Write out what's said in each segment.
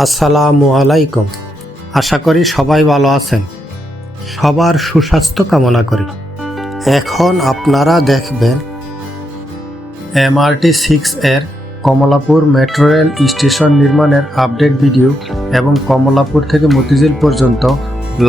আসসালামু আলাইকুম। আশা করি সবাই ভালো আছেন। সবার সুস্বাস্থ্য কামনা করি। এখন আপনারা দেখবেন, এমআরটি সিক্স এর কমলাপুর মেট্রো রেল স্টেশন নির্মাণের আপডেট ভিডিও এবং কমলাপুর থেকে মতিঝিল পর্যন্ত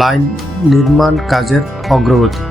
লাইন নির্মাণ কাজের অগ্রগতি।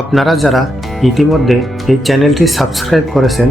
আপনারা যারা ইতিমধ্যে এই চ্যানেলটি সাবস্ক্রাইব করেছেন,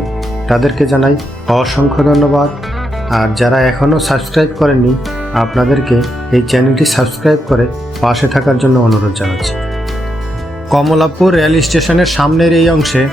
তাদেরকে জানাই অসংখ্য ধন্যবাদ। আর যারা এখনও সাবস্ক্রাইব করেননি, আপনাদেরকে এই চ্যানেলটি সাবস্ক্রাইব করে পাশে থাকার জন্য অনুরোধ জানাচ্ছি। কমলাপুর রেল স্টেশনের সামনের এই অংশে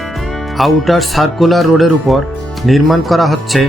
আউটার সার্কুলার রোডের উপর নির্মাণ করা হচ্ছে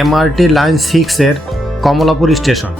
এমআরটি লাইন সিক্সের Kamalapur station.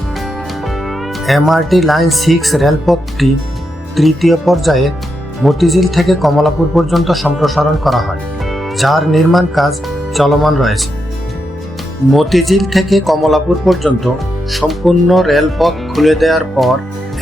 MRT line six রেলপথটি তৃতীয় পর্যায়ে মতিঝিল থেকে কমলাপুর পর্যন্ত সম্প্রসারণ করা হয়, যার নির্মাণ কাজ চলমান রয়েছে। মতিঝিল থেকে কমলাপুর পর্যন্ত সম্পূর্ণ রেলপথ খুলে দেওয়ার পর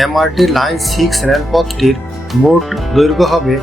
এমআরটি লাইন সিক্স রেলপথটির মোট দৈর্ঘ্য হবে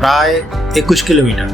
প্রায় একুশ কিলোমিটার।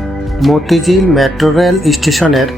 মতিঝিল মেট্রো রেল স্টেশনের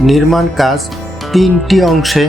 নির্মাণ কাজ তিনটি অংশে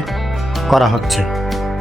করা হচ্ছে।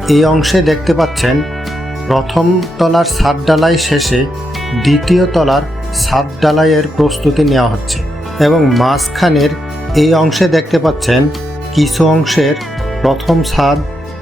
এই অংশে দেখতে পাচ্ছেন, প্রথম তলার ছাদ ডালাই শেষে দ্বিতীয় তলার ছাদ ডালাইয়ের প্রস্তুতি নেওয়া হচ্ছে এবং মাঝখানের এই অংশে দেখতে পাচ্ছেন কিছু অংশের প্রথম ছাদ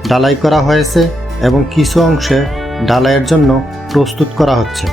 ডালাই করা হয়েছে এবং কিছু অংশে ডালাইয়ের জন্য প্রস্তুত করা হচ্ছে।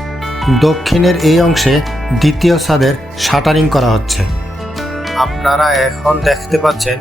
দক্ষিণের এই অংশে দ্বিতীয় ছাদের শাটারিং করা হচ্ছে। আপনারা এখন দেখতে পাচ্ছেন,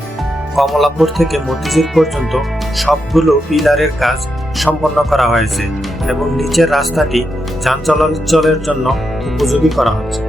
কমলাপুর থেকে মতিঝিল পর্যন্ত সবগুলো পিলারের কাজ সম্পন্ন করা হয়েছে এবং নিচের রাস্তাটি যান চলাচলের জন্য উপযোগী করা হচ্ছে।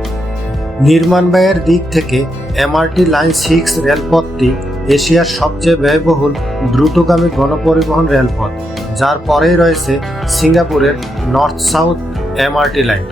নির্মাণ ব্যয়ের দিক থেকে এমআরটি লাইন সিক্স রেলপথটি এশিয়ার সবচেয়ে ব্যয়বহুল দ্রুতগামী গণপরিবহন রেলপথ, যার পরেই রয়েছে সিঙ্গাপুরের north south MRT line.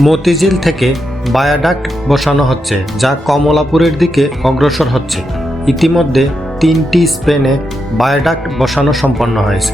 Motijheel থেকে বায়াডাক্ট বসানো হচ্ছে, যা কমলাপুরের দিকে অগ্রসর হচ্ছে। ইতিমধ্যে তিনটি স্পেনে বায়োডাক্ট বসানো সম্পন্ন হয়েছে।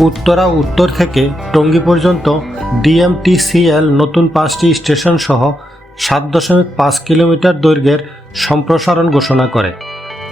উত্তরা উত্তর থেকে টঙ্গী পর্যন্ত ডিএমটিসিএল নতুন পাঁচটি স্টেশন সহ সাত দশমিক পাঁচ কিলোমিটার দৈর্ঘ্যের সম্প্রসারণ ঘোষণা করে।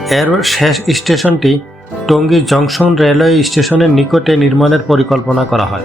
এর শেষ স্টেশনটি টঙ্গী জংশন রেলওয়ে স্টেশনের নিকটে নির্মাণের পরিকল্পনা করা হয়।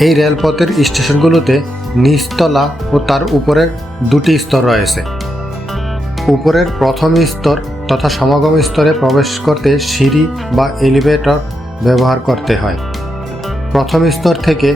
এই রেলপথের স্টেশনগুলোতে নিচতলা ও তার উপরের দুটি স্তর রয়েছে। উপরের প্রথম স্তর তথা সমাগম স্তরে প্রবেশ করতে সিঁড়ি বা এলিভেটর ব্যবহার করতে হয়। প্রথম স্তর থেকে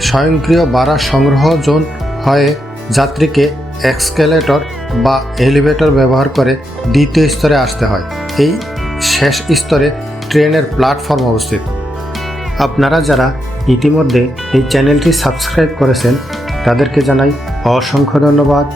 স্বয়ংক্রিয় বাড়া সংগ্রহ জোন হয়ে যাত্রীকে এক্সকেলেটর বা এলিভেটর ব্যবহার করে দ্বিতীয় স্তরে আসতে হয়। এই শেষ স্তরে ট্রেনের প্ল্যাটফর্ম অবস্থিত। আপনারা যারা ইতিমধ্যে এই চ্যানেলটি সাবস্ক্রাইব করেছেন, তাদেরকে জানাই অসংখ্য ধন্যবাদ।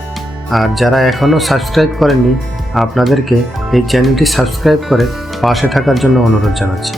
আর যারা এখনও সাবস্ক্রাইব করেননি, আপনাদেরকে এই চ্যানেলটি সাবস্ক্রাইব করে পাশে থাকার জন্য অনুরোধ জানাচ্ছি।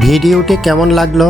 ভিডিওটি কেমন লাগল,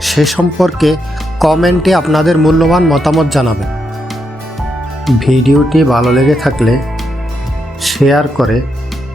সে সম্পর্কে কমেন্টে আপনাদের মূল্যবান মতামত জানাবেন। ভিডিওটি ভালো লেগে থাকলে শেয়ার করে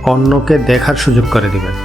অন্যকে দেখার সুযোগ করে দেবেন।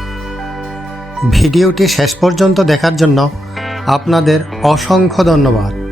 ভিডিওটি শেষ পর্যন্ত দেখার জন্য আপনাদের অসংখ্য ধন্যবাদ।